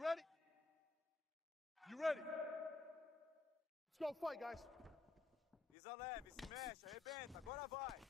You ready? You ready? Let's go fight, guys. Pisa leve, se mexe, arrebenta, agora vai.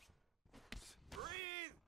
Breathe!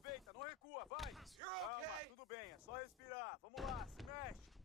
Aproveita, não recua, vai! Calma, tudo bem, é só respirar. Vamos lá, se mexe!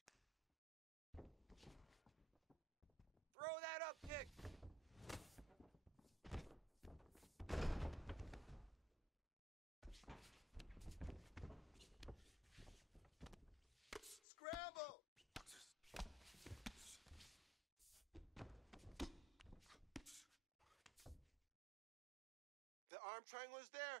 Arm triangle is there.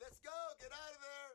Let's go. Get out of there.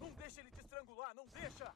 Não deixa ele te estrangular, não deixa!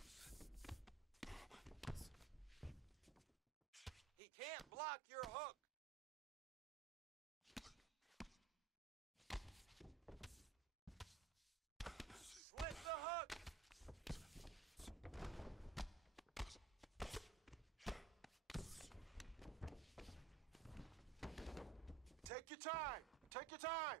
Time. Take your time.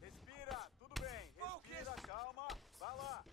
Respira, tudo bem. Respira, calma. Vai lá.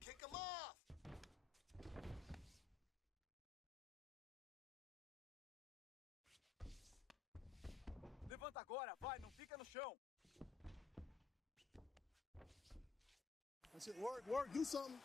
Kick him off. Levanta agora, vai, não fica no chão. Work, work, do something.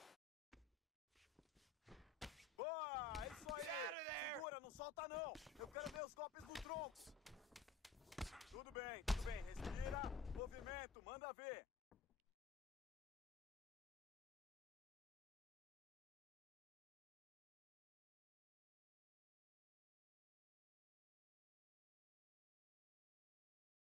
Boa, isso aí. Segura, não solta não. Eu quero ver os golpes do tronco. Tudo bem, tudo bem. Respira, movimento, manda ver.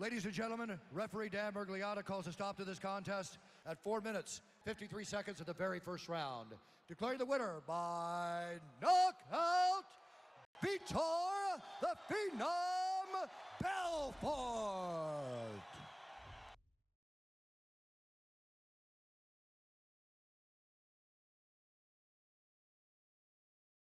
Ladies and gentlemen, referee Dan Miragliotta calls a stop to this contest at 4 minutes, 53 seconds of the very first round. Declaring the winner by knockout, Vitor the Phenom Belfort.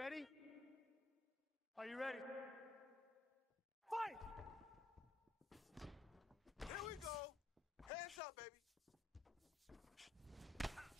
ready? Are you ready? Fight! Here we go! Hands up, baby!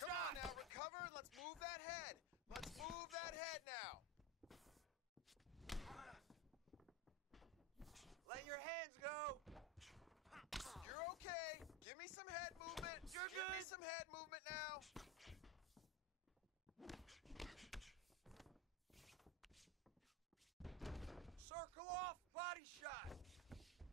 Come Shot. on now, recover let's move that head! Let's move that head now!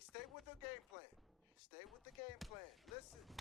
Stay with the game plan. Stay with the game plan. Listen.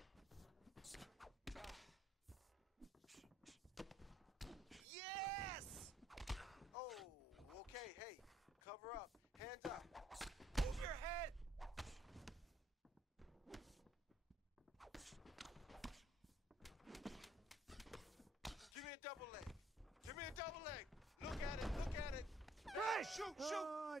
shoot, shoot! Uh,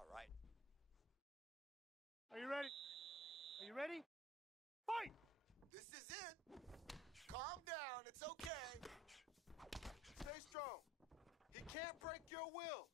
All right. Are you ready? Are you ready? Fight! This is it. Calm down, it's okay. Stay strong. He can't break your will.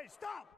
Hey, stop!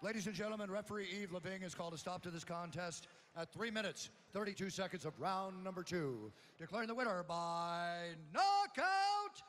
Ladies and gentlemen, referee Yves Lavigne has called a stop to this contest at 3 minutes, 32 seconds of round number two. Declaring the winner by knockout,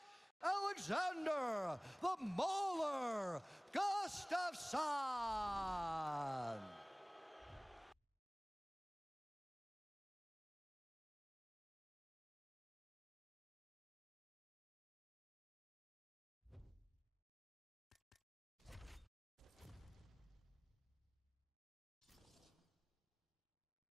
Alexander the Mauler Gustafsson.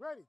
Ready?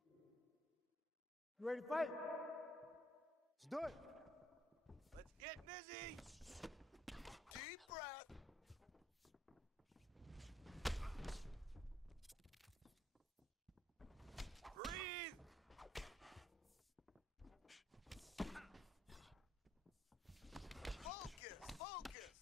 You ready to fight? Let's do it. Let's get busy. Deep breath. Breathe. Focus, focus.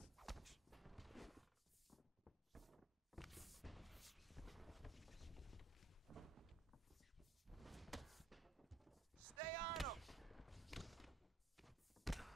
Stay on him.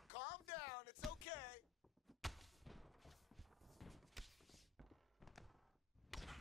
Calm down, it's okay.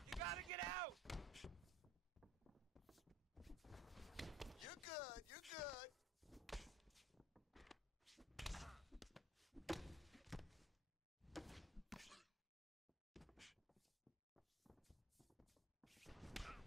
You gotta get out. You're good, you're good.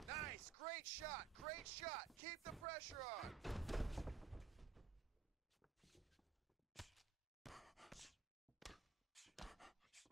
Nice, great shot, great shot. Keep the pressure on.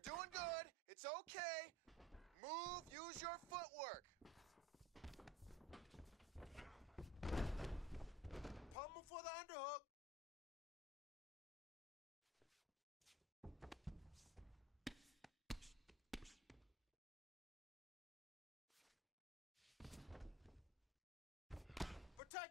Doing good. It's okay. Move, use your footwork. Pummel for the underhook.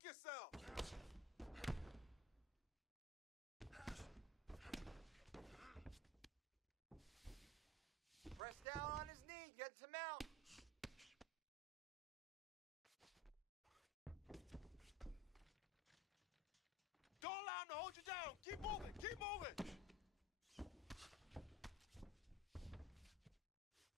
Protect yourself. Press down on his knee, get to mount. Don't allow him to hold you down. Keep moving.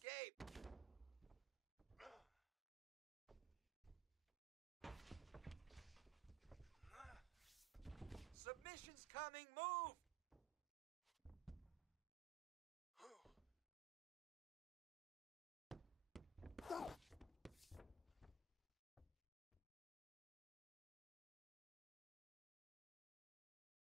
Escape. Submission's coming. Move.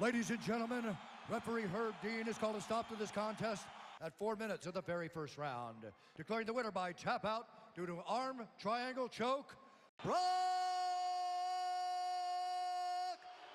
Ladies and gentlemen, referee Herb Dean has called a stop to this contest at four minutes of the very first round, declaring the winner by tap out due to arm triangle choke, Brock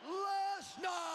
Lesnar!